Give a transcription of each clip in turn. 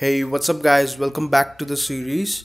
Hey what's up guys welcome back to the series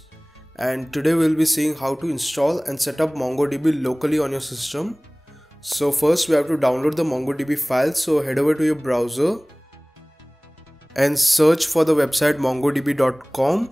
and today we'll be seeing how to install and set up MongoDB locally on your system. So first we have to download the MongoDB file so head over to your browser and search for the website mongodb.com.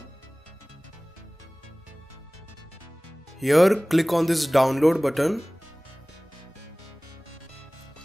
Here click on this download button.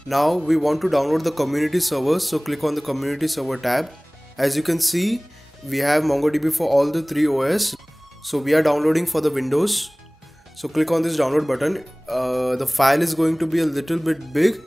Now we want to download the community server so click on the community server tab. As you can see we have MongoDB for all the three OS. So we are downloading for the Windows. So click on this download button. Uh, the file is going to be a little bit big,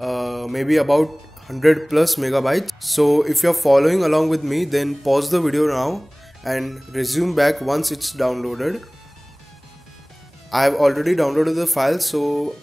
uh, maybe about 100 plus megabytes. So if you're following along with me, then pause the video now and resume back once it's downloaded. I've already downloaded the file, so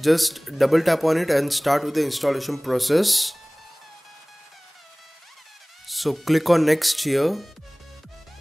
just double tap on it and start with the installation process so click on next here.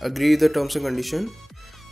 Agree the terms and condition.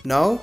Now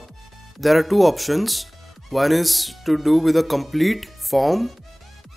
there are two options. One is to do with a complete form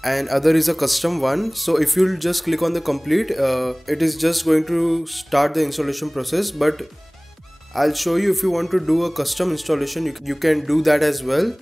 and other is a custom one. So if you just click on the complete uh, it is just going to start the installation process but I'll show you if you want to do a custom installation you, you can do that as well.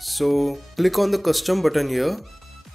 So click on the custom button here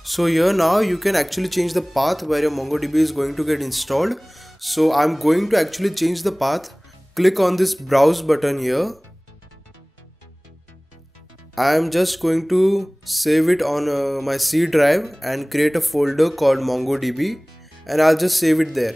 so here now you can actually change the path where your MongoDB is going to get installed. So I'm going to actually change the path. Click on this browse button here. I'm just going to save it on uh, my C drive and create a folder called MongoDB and I'll just save it there.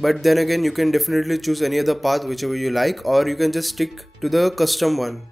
But then again you can definitely choose any other path whichever you like or you can just stick to the custom one.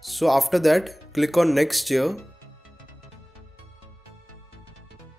So after that click on next here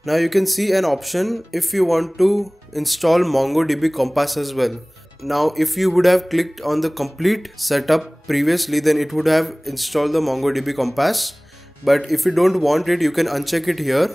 now you can see an option if you want to install MongoDB Compass as well. Now if you would have clicked on the complete setup previously then it would have installed the MongoDB Compass. But if you don't want it you can uncheck it here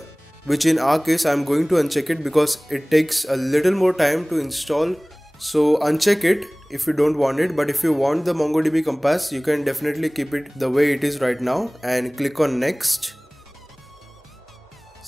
which in our case I'm going to uncheck it because it takes a little more time to install. So uncheck it if you don't want it but if you want the MongoDB Compass you can definitely keep it the way it is right now and click on next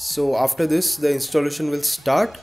so after this the installation will start.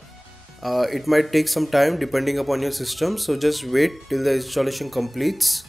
Uh, it might take some time depending upon your system. So just wait till the installation completes.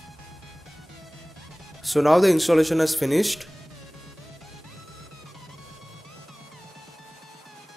So now the installation has finished.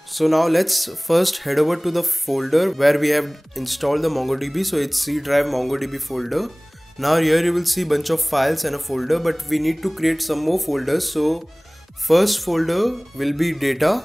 So now let's first head over to the folder where we have installed the mongodb. So it's c drive mongodb folder. Now here you will see bunch of files and a folder but we need to create some more folders. So First folder will be data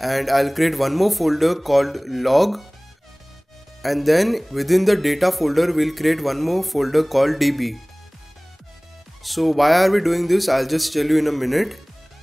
and I'll create one more folder called log and then within the data folder we'll create one more folder called db. So why are we doing this I'll just tell you in a minute.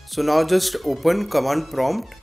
So now just open command prompt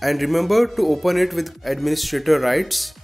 and remember to open it with administrator rights.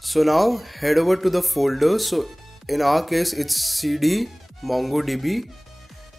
So now head over to the folder so in our case it's cd mongodb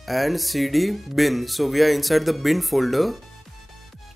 and cd bin. So we are inside the bin folder.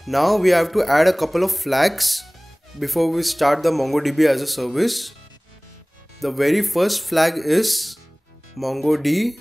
Now we have to add a couple of flags before we start the mongodb as a service. The very first flag is mongod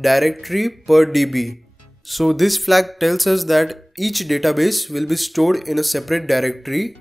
directory per db so this flag tells us that each database will be stored in a separate directory.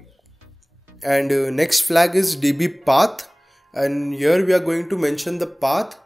And uh, next flag is db path. And here we are going to mention the path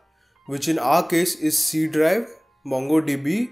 which in our case is C drive, MongoDB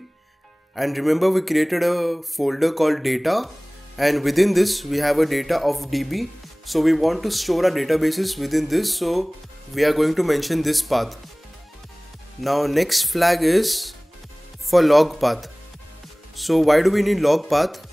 and remember we created a folder called data and within this we have a data of DB so we want to store our databases within this so we are going to mention this path. Now next flag is for log path. So why do we need log path?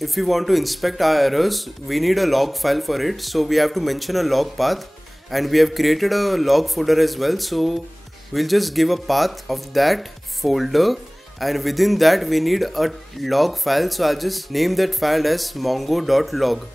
If we want to inspect our errors, we need a log file for it. So we have to mention a log path and we have created a log folder as well. So we'll just give a path of that folder and within that we need a log file so I'll just name that file as mongo.log.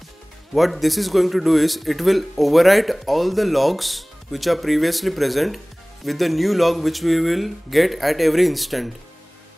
What this is going to do is it will overwrite all the logs which are previously present with the new log which we will get at every instant.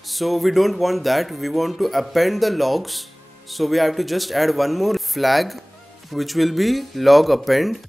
So we don't want that we want to append the logs so we have to just add one more flag which will be log append.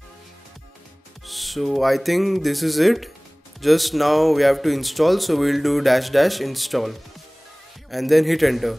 So I think this is it just now we have to install so we'll do dash dash install. And then hit enter.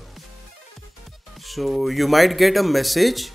So you might get a message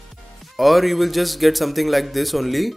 or you will just get something like this only.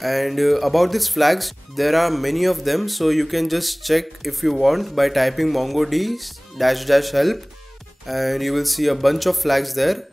And uh, about these flags there are many of them so you can just check if you want by typing mongod dash dash help and you will see a bunch of flags there.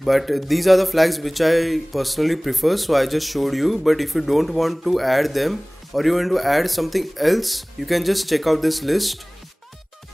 But these are the flags which I personally prefer so I just showed you. But if you don't want to add them or you want to add something else you can just check out this list.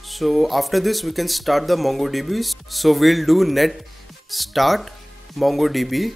So after this we can start the MongoDB. So we'll do net start MongoDB.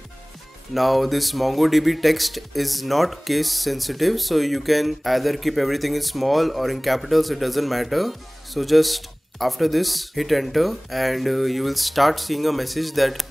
Now this MongoDB text is not case sensitive so you can either keep everything in small or in capitals it doesn't matter. So just after this hit enter and uh, you will start seeing a message that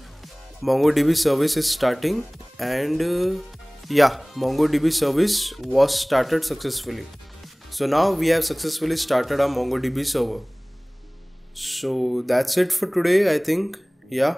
MongoDB service is starting and uh, yeah MongoDB service was started successfully. So now we have successfully started our MongoDB server. So that's it for today I think yeah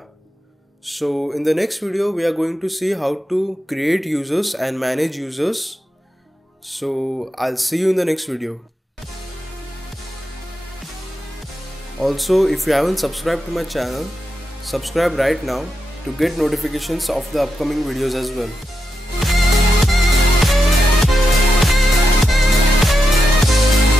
so in the next video we are going to see how to create users and manage users. So I'll see you in the next video. Also if you haven't subscribed to my channel, subscribe right now to get notifications of the upcoming videos as well.